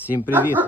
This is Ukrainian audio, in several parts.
Всім привіт!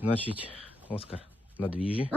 Значить, Оскар на двіжі.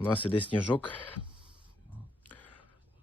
У нас іде сніжок.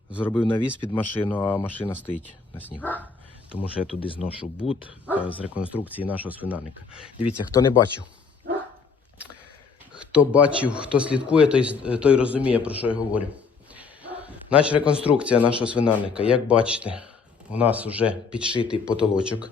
Зробив навіс під машину, а машина стоїть на снігу. Тому що я туди зношу бут з реконструкції нашого свинарника. Дивіться, хто не бачив. Хто бачив, хто слідкує, той, той розуміє, про що я говорю. Значить, реконструкція нашого свинарника. Як бачите, у нас вже підшитий потолочок.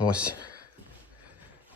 Ось.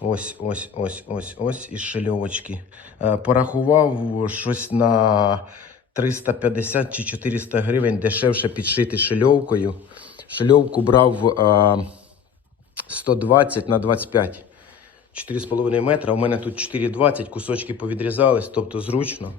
Ось, ось, ось, ось, ось із шильовочки. Е, порахував щось на 350 чи 400 гривень дешевше підшити шильовкою. Шильовку брав е, 120 на 25. 4,5 метра. У мене тут 4,20, кусочки повідрізались, тобто зручно,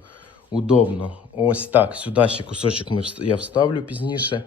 удобно. Ось так. Сюди ще кусочок я вставлю пізніше.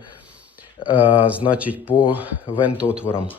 Е, значить, по вентотворам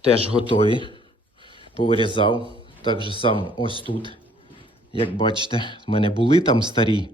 теж готові. Повирізав. Так же само ось тут. Як бачите, в мене були там старі,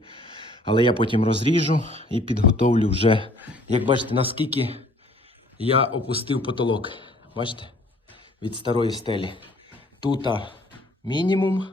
але я потім розріжу і підготовлю вже. Як бачите, наскільки я опустив потолок. Бачите? Від старої стелі. Тут мінімум,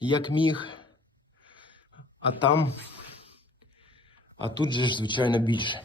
як міг. А там, а тут же звичайно, більше.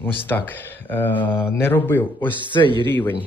Ось так. Е, не робив ось цей рівень.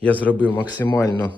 Я зробив максимально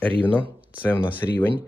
рівно. Це в нас рівень.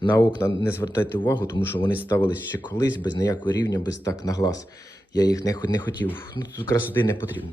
На окна не звертайте увагу, тому що вони ставились ще колись без ніякого рівня, без так на глаз. Я їх не, не хотів. Ну, тут красоти не потрібно.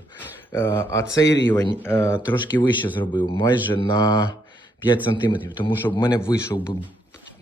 Е, а цей рівень е, трошки вище зробив, майже на 5 см, тому що в мене вийшов би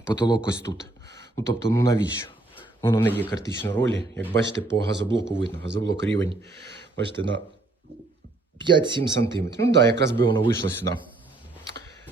потолок ось тут. Ну тобто, ну навіщо? Воно не є критичної ролі. Як бачите, по газоблоку видно. Газоблок рівень, бачите, на 5-7 см. Ну так, якраз би воно вийшло сюди.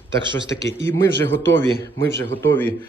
Так, щось таке. І ми вже готові. Ми вже готові.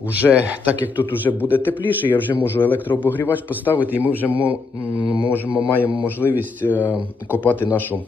Уже, так як тут вже буде тепліше, я вже можу електрообогрівач поставити, і ми вже можемо, маємо можливість е, копати нашу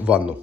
ванну.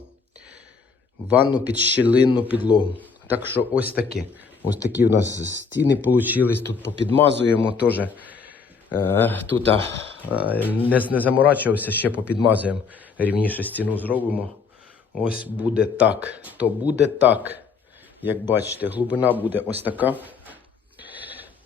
Ванну під щілинну підлогу. Так що ось таке. Ось такі у нас стіни вийшли. Тут попідмазуємо теж. Е, Тут е, не, не заморачувався, ще попідмазуємо. Рівніше стіну зробимо. Ось буде так. То буде так. Як бачите, глибина буде ось така.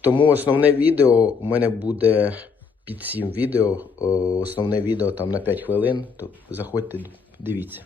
Тому основне відео у мене буде під цим відео. Основне відео там на 5 хвилин. То заходьте, дивіться.